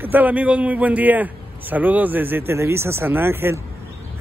¿Qué tal amigos? Muy buen día. Saludos desde Televisa San Ángel.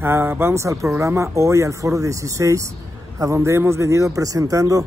Ah, vamos al programa hoy, al Foro 16, a donde hemos venido presentando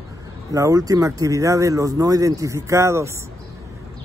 la última actividad de los no identificados.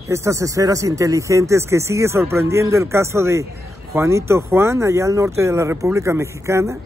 Estas esferas inteligentes que sigue sorprendiendo el caso de Juanito Juan, allá al norte de la República Mexicana.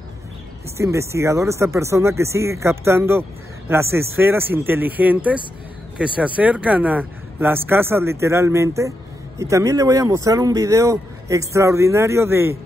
Este investigador, esta persona que sigue captando las esferas inteligentes que se acercan a las casas literalmente. Y también le voy a mostrar un video extraordinario de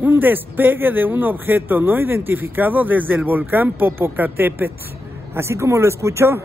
un despegue de un objeto no identificado desde el volcán Popocatépetl. Así como lo escuchó,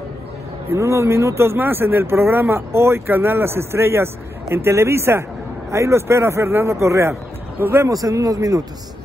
en unos minutos más en el programa Hoy Canal Las Estrellas en Televisa. Ahí lo espera Fernando Correa. Nos vemos en unos minutos.